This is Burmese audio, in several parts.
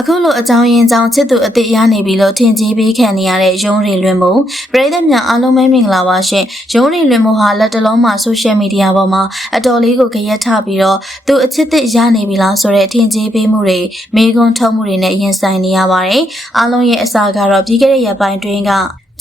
အခုလိုအကြောင်းရင်းကြောင့်ချစ်သူအစ်စ်ရနေပြီလို့ထင်ကြီးပေးခံနေရတဲ့ရုံးရီလွင်မှုပရိသတ်များအားလုံးပဲမင်္ဂလာပါရှင်ရုံးရီလွင်မှုဟာလက်တလုံးမှာဆိုရှယ်မီဒီယာပေါ်မှာအတော်လေးကိုကြရက်ထပြီးတော့သူအချစ်တစ်ရနေပြီလားဆိုတဲ့ထင်ကြီးပေးမှုတွေမေးခွန်းထုတ်မှုတွေနဲ့ရင်ဆိုင်နေရပါတယ်အားလုံးရဲ့အစာကတော့ပြီးခဲ့တဲ့ရက်ပိုင်းတွင်းက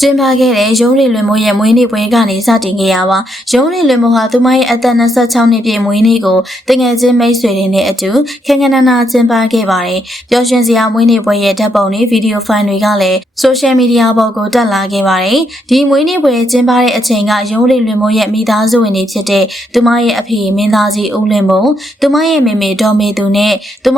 ကျင်းပခဲ့တဲ့ရုံးရီလွင်မိုးရဲ့မွေးနေ့ပွဲကနေစတင်ခဲ့ရပါရုံးရီလွင်မိုးဟာသူမရဲ့အသက်26နှစ်ပြည့်မွေးနေ့ကိုတငယ်ချင်းမိတ်ဆွေတွေနဲ့အတူခင်ခဏနာကျင်းပခဲ့ပါတယ်ပျော်ရွှင်စရာမွေးနေ့ပွဲရဲ့ဓာတ်ပုံတွေဗီဒီယိုဖိုင်တွေကလည်းဆိုရှယ်မီဒီယာပေါ်ကိုတက်လာခဲ့ပါတယ်ဒီမွေးနေ့ပွဲကျင်းပတဲ့အချိန်ကရုံးရီလွင်မိုးရဲ့မိသားစုဝင်တွေဖြစ်တဲ့သူမရဲ့အဖေမင်းသားကြီးဦးလွင်မိုးသူမရဲ့မေမေဒေါ်မေသူနဲ့သူမ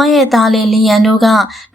ရဲ့သားလေးလီယန်တို့က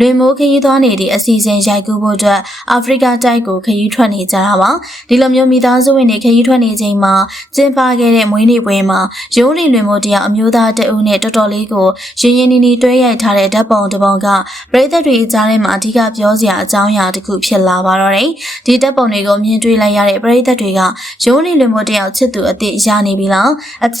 လွင်မိုးခရီးသွားနေတဲ့အစီအစဉ်ရိုက်ကူးဖို့အတွက်အာဖရိကတိုက်ကိုခရီးထွက်နေကြတာပါဒီလိုမျိုးမိသားစုဝင်တွေခရီးထွက်နေချိန်မှာကျင်းပခဲ့တဲ့မွေးနေ့ပွဲမှာရုံးရီလွင်မိုးတယောက်အမျိုးသားတအုပ်နဲ့တော်တော်လေးကိုရင်းရင်းနှီးနှီးတွဲရိုက်ထားတဲ့ဓာတ်ပုံတစ်ပုံကပရိသတ်တွေအကြားထဲမှာအဓိကပြောစရာအကြောင်းအရာတစ်ခုဖြစ်လာပါတော့တယ်ဒီဓာတ်ပုံတွေကိုမြင်တွေ့လိုက်ရတဲ့ပရိသတ်တွေကရုံးရီလွင်မိုးတယောက်ချစ်သူအစ်စ်ရနေပြီလားအချ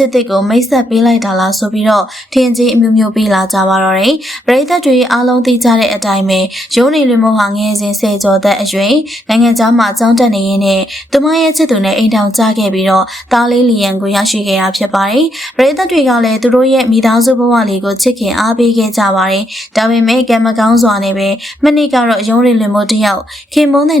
စ်တစ်ကိုမိတ်ဆက်ပေးလိုက်တာလားဆိုပြီးတော့ထင်ကြီးအမျိုးမျိုးပေးလာကြပါတော့တယ်ပရိသတ်တွေအားလုံးသိကြတဲ့အတိုင်းပဲရုံးရီလွင်မိုးဟာငယ်စဉ်ဆယ်ကျော်သက်အရွယ်နိုင်ငံခြားမှာကျောင်းတက်နေရင်းနဲ့သူမရဲ့ချစ်သူနဲ့အိမ်ထောင်ကြခဲ့ပြီးတော့သားလေးလီယန်ကိုရရှိခဲ့တာဖြစ်ပါတယ်ပရိသတ်တွေကလည်းသူတို့ရဲ့မိသားစုဘဝလေးကိုချစ်ခင်အားပေးခဲ့ကြပါတယ်ဒါပေမဲ့ကံမကောင်းစွာနဲ့ပဲမနစ်ကတော့ရုံးရီလွင်မိုးတယောက်ခင်မုန်းတဲ့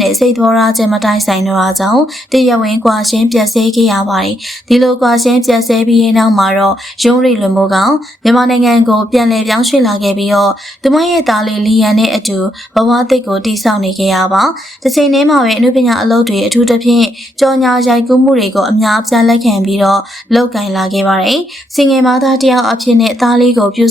နဲ့စိတ်တော်ရာခြင်းမတိုင်းဆိုင်တော့ကြောင်းတရားဝင်ကွာရှင်းပြတ်ဆဲခဲ့ရပါတယ်ဒီလိုကွာရှင်းပြတ်ဆဲပြီးရင်နောက်မှာတော့ရုံးရီလွင်မိုးကမြန်မာနိုင်ငံကိုပြန်လည်ပြောင်းရွှေ့လာခဲ့ပြီးတော့သူမရဲ့သားလေးလီယန်နဲ့အတူဘဝသစ်ကိုတည်ဆောက်နေခဲ့ရပါတစ်ချိန်တည်းမှာပဲအနုပညာအလုပ်တွေအထူးသဖြင့်ကြော်ညာရိုက်ကူးမှုတွေကိုအများပြားလက်ခံပြီးတော့လောက်ကင်လာခဲ့ပါတယ်စင်ငယ်မသားတယောက်အဖြစ်နဲ့သားလေးကိုပြု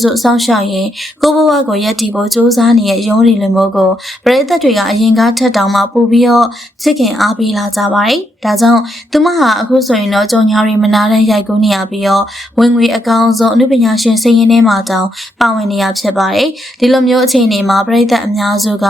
စုစောင့်ရှောက်ရင်ကိုဘဝကိုရက်တီဖို့စူးစမ်းနေတဲ့ရုံးရီလွင်မိုးကိုပရိသတ်တွေကအရင်ကထက်တောင်မှပို့ပြီးတော့ချစ်ခင်အားပေးလာကြပါတယ်ဒါကြောင့်သူမဟာအခုဆိုရင်တော့ကြော်ညာတွေမနာတဲ့ရိုက်ကူးနေရပြီးတော့ဝင်ငွေအကောင်ဆုံးအနုပညာရှင်စိတ်ရင်းထဲမှာတောင်ပါဝင်နေရဖြစ်ပါတယ်ဒီလိုမျိုးအခြေအနေမှာပရိသတ်အများစုက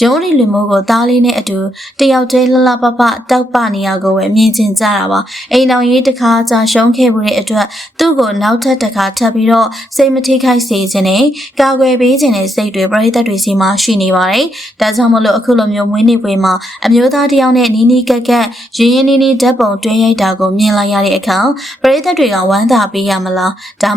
ရုံးရီလွင်မိုးကိုသားလေးနဲ့အတူတယောက်တည်းလှလှပပတောက်ပနေရကိုပဲမြင်ကျင်ကြတာပါအိမ်တော်ရေးတစ်ခါကြာရှုံးခဲ့မှုတဲ့အတွက်သူ့ကိုနောက်ထပ်တစ်ခါထပ်ပြီးတော့စိတ်မထိခိုက်စေခြင်းနဲ့ကာကွယ်ပေးခြင်းနဲ့စိတ်တွေပရိသတ်တွေစီမှာရှိနေပါတယ်ဒါကြောင့်မလို့အခုလိုမျိုးမွေးနေ့ပွဲမှာအမျိုးသားတယောက်နဲ့နီးနီးကက်ကက်ရင်းရင်းနီးနီးဓာတ်ပုံတွဲရိုက်တာကိုမြင်လိုက်ရတဲ့အခါပရိသတ်တွေကဝမ်းသာပေးရမလားဒါ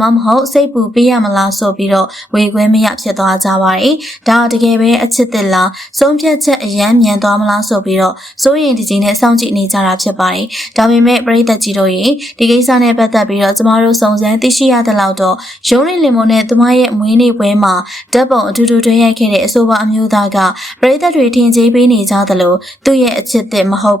မှမဟုတ်စိတ်ပူပေးရမလားဆိုပြီးတော့ဝေခွဲမရဖြစ်သွားကြပါတယ်ဒါတကယ်ပဲအချစ်တစ်လားဆုံးဖြတ်ချက်အယမ်းမြန်သွားမလားဆိုပြီးတော့စိုးရင်ဒီကြီးနဲ့စောင့်ကြည့်နေကြတာဖြစ်ပါတယ်ဒါပေမဲ့ပရိသတ်ကြီးတို့ရေဒီကိစ္စနဲ့ပတ်သက်ပြီးတော့ကျမတို့စုံစမ်းသိရှိရတဲ့လောက်တော့ရုံးရင်းလင်မွန်နဲ့သူမရဲ့မွေးနေ့ပွဲမှာဓာတ်ပုံအထူးထူးတွဲရိုက်ခဲ့တဲ့အဆိုပါအမျိုးသားကပရိသတ်တွေထင်ကြီးပေးနေကြသလိုသူ့ရဲ့အချစ်တစ်မဟုတ်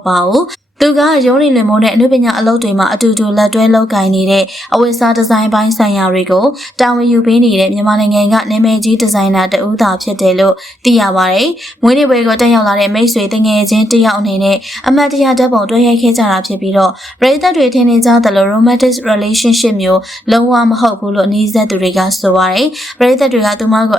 ပါဘူး သူကရုံးရီလင်မုန်းနဲ့အနုပညာအလုပ်တွေမှာအတူတူလက်တွဲလုပ်ကိုင်နေတဲ့အဝတ်စားဒီဇိုင်းပိုင်းဆိုင်ရာတွေကိုတာဝန်ယူပေးနေတဲ့မြန်မာနိုင်ငံကနာမည်ကြီးဒီဇိုင်နာတဦးသာဖြစ်တယ်လို့သိရပါတယ်။မွေးနေ့ပွဲကိုတက်ရောက်လာတဲ့မိတ်ဆွေတငယ်ချင်းတယောက်အနေနဲ့အမတ်တရားဓာတ်ပုံတွဲရိုက်ခဲ့ကြတာဖြစ်ပြီးတော့ပရိသတ်တွေထင်နေကြသလို romantic relationship မျိုးလုံးဝမဟုတ်ဘူးလို့အနည်းဆက်သူတွေကဆိုပါတယ်။ပရိသတ်တွေကသူမကို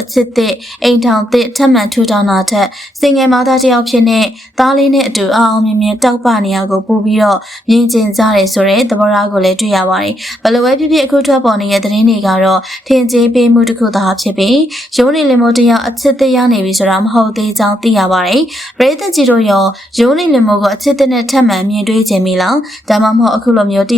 အချစ်သစ်အိမ်ထောင်သစ်ထပ်မံထူထောင်တာထက်စင်ငယ်မသားတယောက်ဖြစ်နေသားလေးနဲ့အတူအောင်အောင်မြင်မြင်တောက်ပနေရကိုပို့ပြီးတော့မြင်ကျင်ကြတယ်ဆိုတဲ့သဘောထားကိုလည်းတွေ့ရပါတယ်။ဘယ်လိုပဲဖြစ်ဖြစ်အခုထွက်ပေါ်နေတဲ့သတင်းတွေကတော့ထင်ကြီးပေးမှုတစ်ခုသာဖြစ်ပြီးရုံးနေလင်မိုးတယောက်အချစ်သက်ရနေပြီဆိုတာမဟုတ်သေးကြောင်းသိရပါတယ်။ပရိသတ်ကြီးတို့ရောရုံးနေလင်မိုးကိုအချစ်သက်နဲ့ထပ်မံမြင်တွေ့ခြင်းမီလား။ဒါမှမဟုတ်အခုလိုမျိုးတ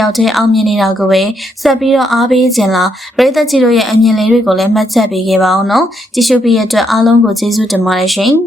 ယောက်တည်းအောင်မြင်နေတာကိုပဲဆက်ပြီးတော့အားပေးခြင်းလား။ပရိသတ်ကြီးတို့ရဲ့အမြင်လေးတွေကိုလည်းမှတ်ချက်ပေးခဲ့ပါအောင်နော်။ကြည့်ရှုပြီးရတဲ့အတွက်အားလုံးကိုကျေးဇူးတင်ပါတယ်ရှင်။